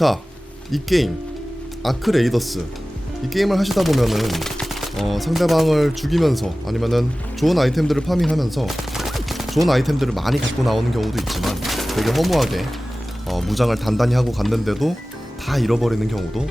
자, 이 게임 아크 레이더스 이 게임을 하시다 보면은 어, 상대방을 죽이면서 아니면은 좋은 아이템들을 파밍하면서 좋은 아이템들을 많이 갖고 나오는 경우도 있지만 되게 허무하게 어, 무장을 단단히 하고 갔는데도 다 잃어버리는 경우도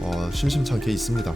어, 심심찮게 있습니다.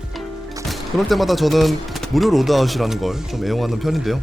그럴 때마다 저는 무료 로드아웃이라는 걸 좀 애용하는 편인데요.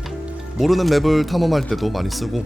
모르는 맵을 탐험할 때도 많이 쓰고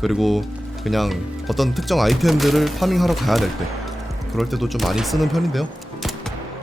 그리고 그냥 어떤 특정 아이템들을 파밍하러 가야 될 때 그럴 때도 좀 많이 쓰는 편인데요.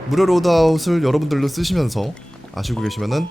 무료 로드아웃을 여러분들도 쓰시면서 아시고 계시면은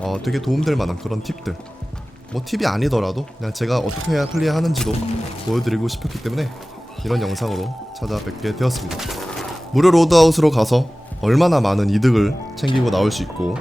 어, 되게 도움될 만한 그런 팁들 뭐 팁이 아니더라도 그냥 제가 어떻게 해야 플레이하는지도 보여드리고 싶었기 때문에 이런 영상으로 찾아뵙게 되었습니다. 무료 로드아웃으로 가서 얼마나 많은 이득을 챙기고 나올 수 있고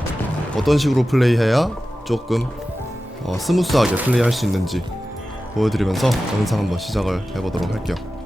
어떤 식으로 플레이해야 조금 어, 스무스하게 플레이할 수 있는지 보여드리면서 영상 한번 시작을 해보도록 할게요.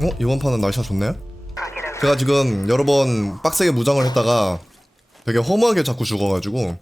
어? 이번 판은 날씨가 좋네요? 제가 지금 여러 번 빡세게 무장을 했다가 되게 허무하게 자꾸 죽어가지고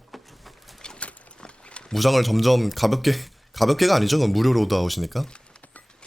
무장을 점점 가볍게 가볍게가 아니죠 그건 무료 로드아웃이니까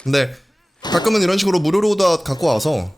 근데 가끔은 이런 식으로 무료 로드아웃 갖고 와서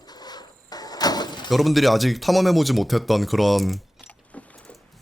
여러분들이 아직 탐험해보지 못했던 그런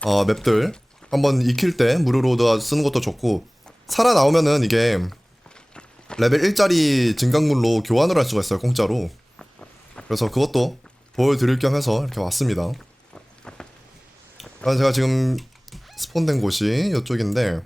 어, 맵들 한번 익힐 때 무료 로드아웃 쓰는 것도 좋고 살아나오면은 이게 레벨 1짜리 증강물로 교환을 할 수가 있어요 공짜로 그래서 그것도 보여드릴 겸 해서 이렇게 왔습니다 아, 제가 지금 스폰된 곳이 이쪽인데 domes.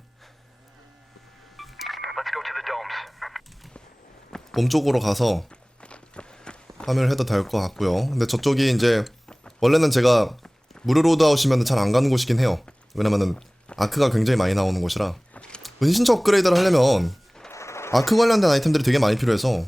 몸쪽으로 가서 파밍을 해도 될 것 같고요. 근데 저쪽이 이제 원래는 제가 무료 로드아웃이면 잘 안 가는 곳이긴 해요. 왜냐면은 아크가 굉장히 많이 나오는 곳이라 은신처 업그레이드를 하려면 아크 관련된 아이템들이 되게 많이 필요해서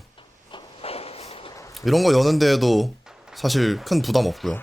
이런 거 여는 데에도 사실 큰 부담 없고요.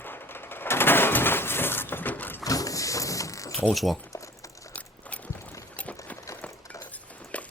어우 좋아.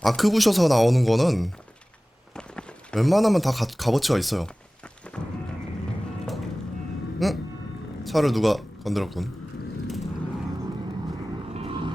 아크 부셔서 나오는 거는 웬만하면 다 가, 값어치가 있어요. 응? 차를 누가 건드렸군.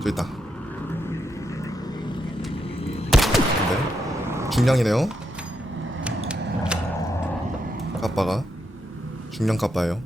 저 있다. 네. 중량이네요. 까빠가 중량 까빠예요.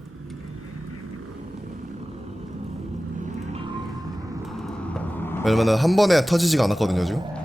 왜냐면은 한 번에 터지지가 않았거든요 지금.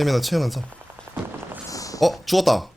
스태미나 채우면서 어 죽었다.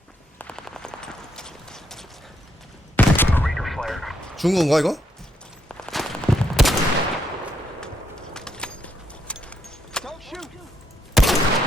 죽은 건가 이거?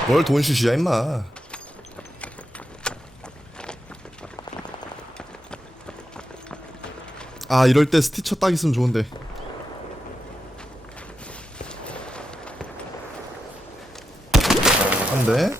뭘 돈슛이야 임마 아 이럴 때 스티처 딱 있으면 좋은데 안돼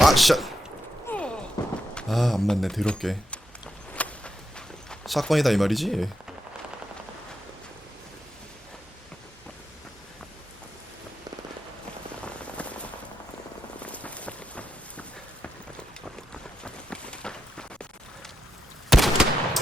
아샷 아, 안 맞네. 더럽게. 사건이다 이 말이지.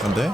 안 돼?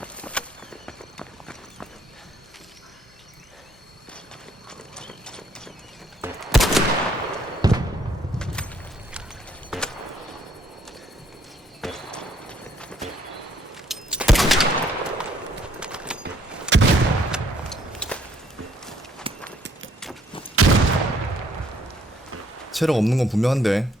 체력 없는 건 분명한데.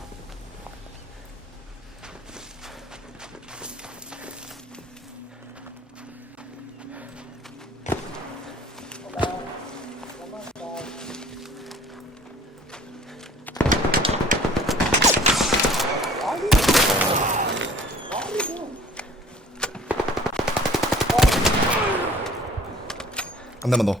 대만 더.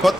컷.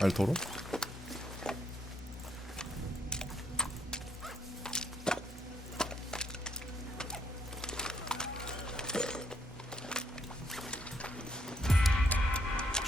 알토로?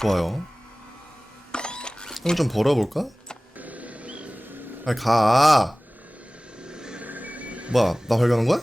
좋아요. 형을 좀 벌어볼까? 빨리 가. 뭐야, 나 발견한 거야?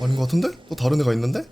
아닌 것 같은데? 또 다른 애가 있는데?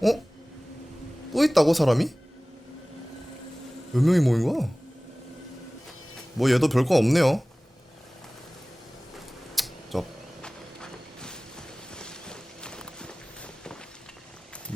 어? 또 있다고 사람이? 몇 명이 모인 거야? 뭐 얘도 별거 없네요.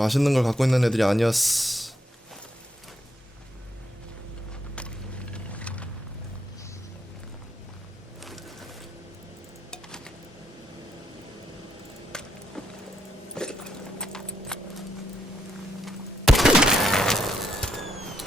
맛있는 걸 갖고 있는 애들이 아니었어.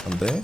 안 돼. 네.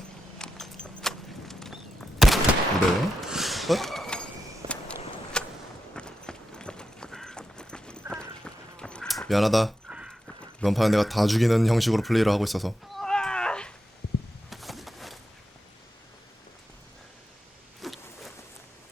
컷. 미안하다. 이번 판은 내가 다 죽이는 형식으로 플레이를 하고 있어서.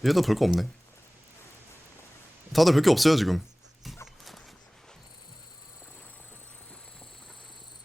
얘도 별거 없네. 다들 별게 없어요 지금.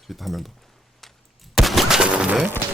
저기 있다 한명 더. 네.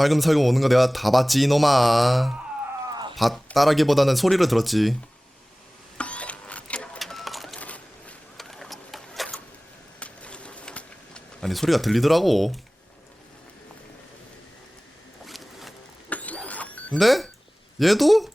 살금살금 오는 거 내가 다 봤지 이놈아. 봤다라기보다는 소리를 들었지. 아니 소리가 들리더라고. 근데 얘도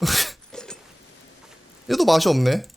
얘도 맛이 없네.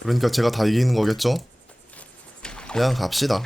그러니까 제가 다 이기는 거겠죠? 그냥 갑시다.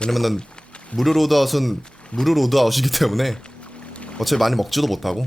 왜냐면은 무료 로드아웃은 무료 로드아웃이기 때문에 어차피 많이 먹지도 못하고.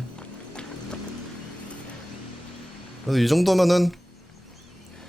그래서 이 정도면은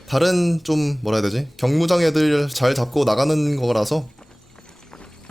다른 좀 뭐라 해야 되지? 경무장 애들 잘 잡고 나가는 거라서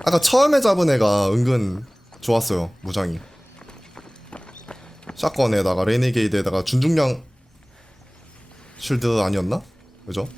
아까 처음에 잡은 애가 은근 좋았어요 무장이 샷건에다가 레니게이드에다가 준중량 쉴드 아니었나? 그죠?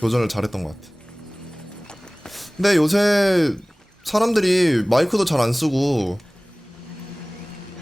교전을 잘했던 것 같아 근데 요새 사람들이 마이크도 잘 안 쓰고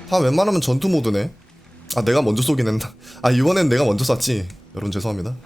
다 웬만하면 전투 모드네 아 내가 먼저 쏘긴 했나 아 이번엔 내가 먼저 쐈지 여러분 죄송합니다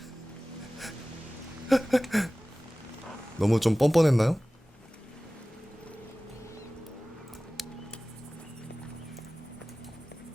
너무 좀 뻔뻔했나요?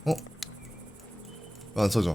어? 왜안 써져?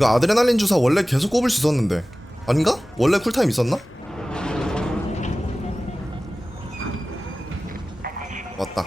이거 아드레날린 주사 원래 계속 꼽을 수 있었는데 아닌가? 원래 쿨타임 있었나? 왔다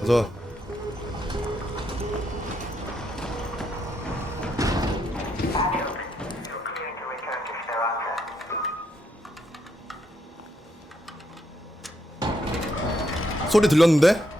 가자 소리 들렸는데?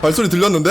발소리 들렸는데?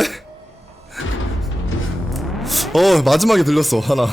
어 마지막에 들렸어 하나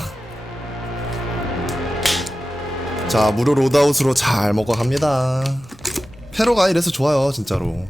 자 무료 로드아웃으로 잘 먹어갑니다 페로가 이래서 좋아요 진짜로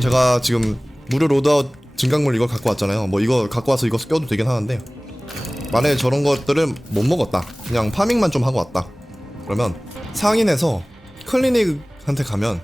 제가 지금 무료 로드아웃 증강물 이거 갖고 왔잖아요 뭐 이거 갖고 와서 이거 껴도 되긴 하는데 만약에 저런 것들을 못 먹었다 그냥 파밍만 좀 하고 왔다 그러면 상인에서 클리닉한테 가면.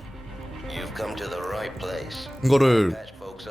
이거를.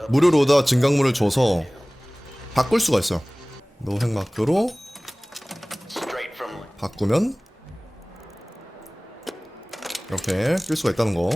무료 로다 증강물을 줘서 바꿀 수가 있어요. 노획 마크로 바꾸면 이렇게 끌 수가 있다는 거.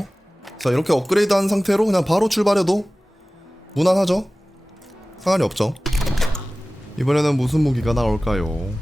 자 이렇게 업그레이드한 상태로 그냥 바로 출발해도 무난하죠? 상관이 없죠. 이번에는 무슨 무기가 나올까요?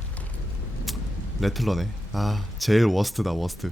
레틀러네. 아, 제일 워스트다, 워스트.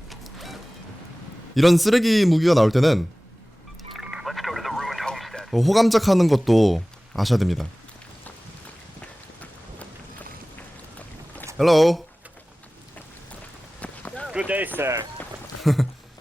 이런 쓰레기 무기가 나올 때는 호감작 하는 것도 아셔야 됩니다. Hello. Good day, sir.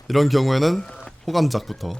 이런 경우에는 호감작부터.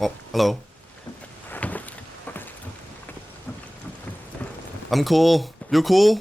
어, hello. I'm cool. You cool?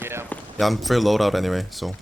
Yeah. Yeah, I'm free loadout anyway, so.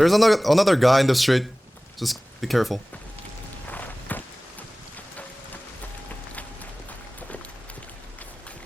There's another another guy in the street. Just be careful.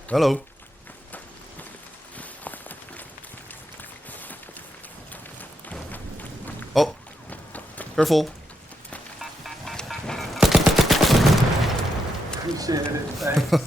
Hello. Oh. Careful.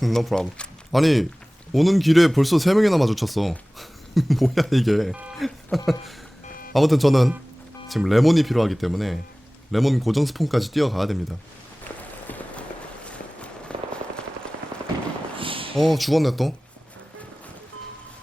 no problem. 아니 오는 길에 벌써 세 명이나 마주쳤어. 뭐야 이게? 아무튼 저는 지금 레몬이 필요하기 때문에 레몬 고정 스폰까지 뛰어가야 됩니다. 어 죽었네 또.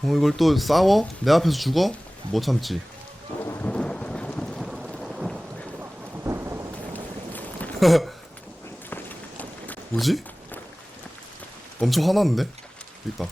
어 이걸 또 싸워? 내 앞에서 죽어? 못 참지. 뭐지? 엄청 화났는데? 있다.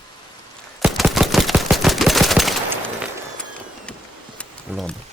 올라간다.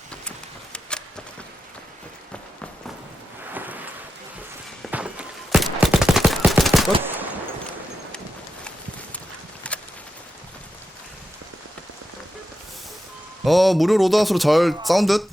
어 무료 로드아웃으로 잘 싸운 듯.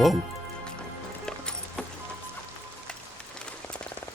와우.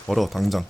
걸어 당장.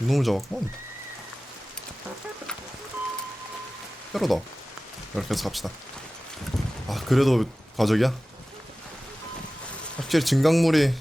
이놈을 잡았구만 갑시다 아 그래도 과적이야? 확실히 증강물이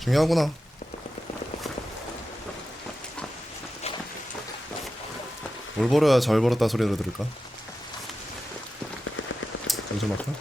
중요하구나 뭘 벌어야 잘 벌었다 소리를 들을까? 여기서 막까?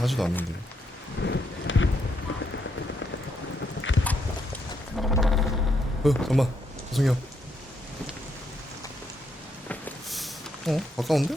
하지도 않는데 어, 잠깐만. 죄송해요. 어? 가까운데?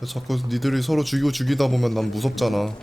왜 자꾸 니들이 서로 죽이고 죽이다 보면 난 무섭잖아.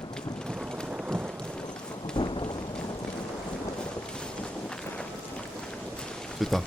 됐다.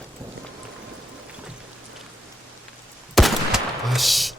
아씨.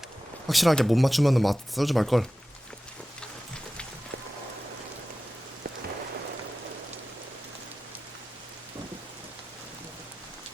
확실하게 못 맞추면 은 맞, 쏘지 말걸.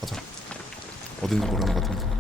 가자. 어딘지 모르는 것 같은데.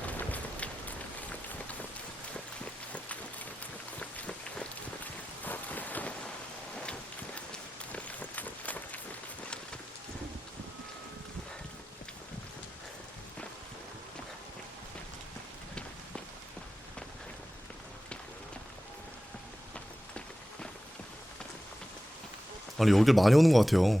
아니 여길 많이 오는 것 같아요.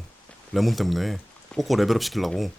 레몬 때문에 꼭꼭 레벨업 시키려고.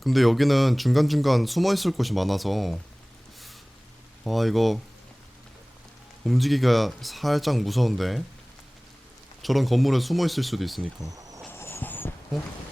근데 여기는 중간중간 숨어 있을 곳이 많아서 아 이거 움직이기가 살짝 무서운데 저런 건물에 숨어 있을 수도 있으니까 어?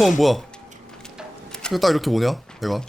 어 뭐야? 이거 딱 이렇게 오냐? 내가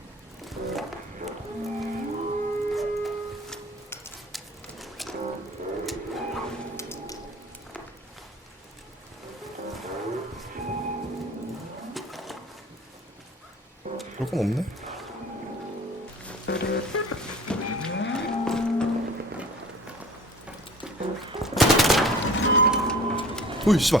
오이 씨발.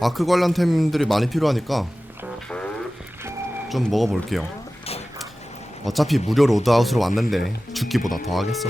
아크 관련템들이 많이 필요하니까 좀 먹어볼게요. 어차피 무료 로드아웃으로 왔는데 죽기보다 더 하겠어.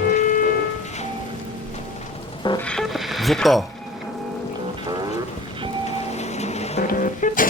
무섭다.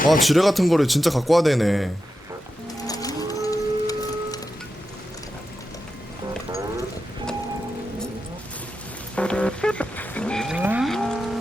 아 지뢰 같은 거를 진짜 갖고 와야 되네.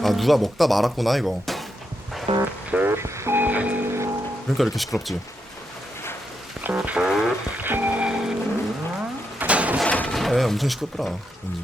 아 누가 먹다 말았구나 이거. 그러니까 이렇게 시끄럽지. 에 엄청 시끄럽더라. 왠지.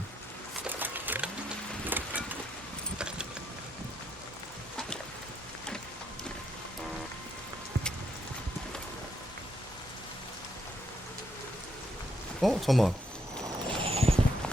어 잠만.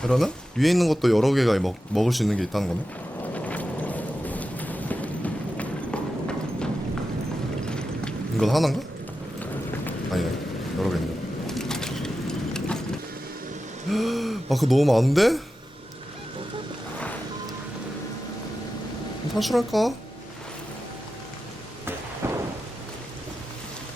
그러면 위에 있는 것도 여러 개가 먹 먹을 수 있는 게 있다는 거네. 이건 하나인가? 아니네 여러 개 있네 아 그거 너무 많은데? 탈출할까?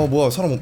와 뭐야 사람 오-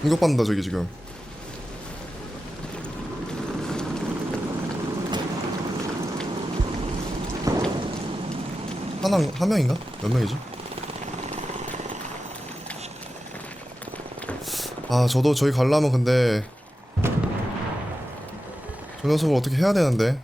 공격받는다 저기 지금 하나 한 명인가? 몇 명이지? 아 저도 저기 가려면 근데 저 녀석을 어떻게 해야 되는데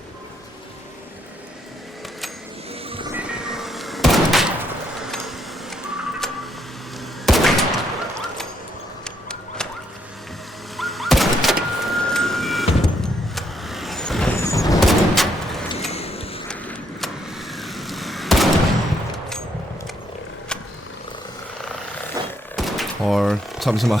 잠시만.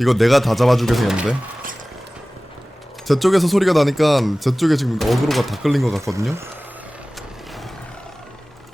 이거 내가 다 잡아주게 생겼는데? 저쪽에서 소리가 나니까 저쪽에 지금 어그로가 다 끌린 것 같거든요?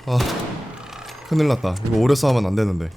아 큰일 났다. 이거 오래 싸우면 안 되는데.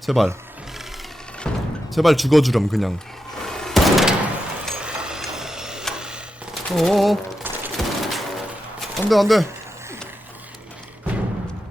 제발. 제발 죽어주렴 그냥. 어어 안돼 안돼.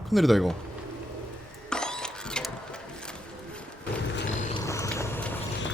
큰일이다 이거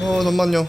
어 잠만요.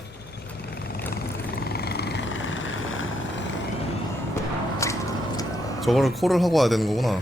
저거를 콜을 하고 와야 되는 거구나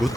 굿.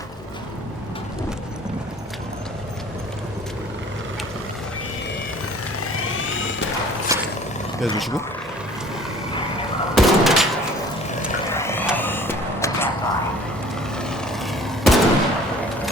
해주시고.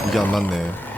이게 안 맞네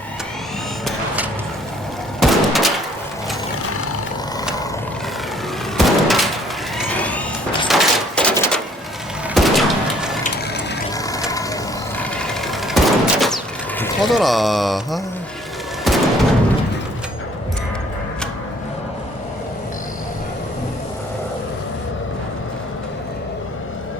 좀 터져라 아.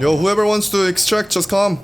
Yo, whoever wants to extract, just come.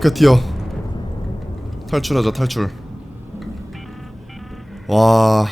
로켓티어. 탈출하자 탈출. 와.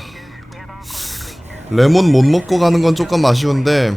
레몬 못 먹고 가는 건 조금 아쉬운데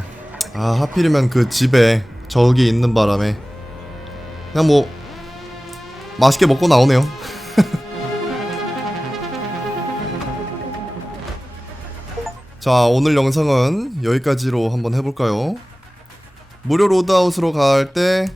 아 하필이면 그 집에 저기 있는 바람에 그냥 뭐 맛있게 먹고 나오네요. 자 오늘 영상은 여기까지로 한번 해볼까요? 무료 로드아웃으로 갈 때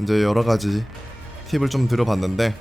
이제 여러 가지 팁을 좀 들어봤는데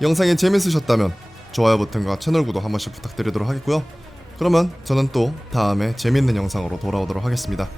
영상이 재밌으셨다면 좋아요 버튼과 채널 구독 한 번씩 부탁드리도록 하겠고요. 그러면 저는 또 다음에 재밌는 영상으로 돌아오도록 하겠습니다.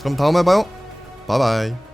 그럼 다음에 봐요. 바이바이.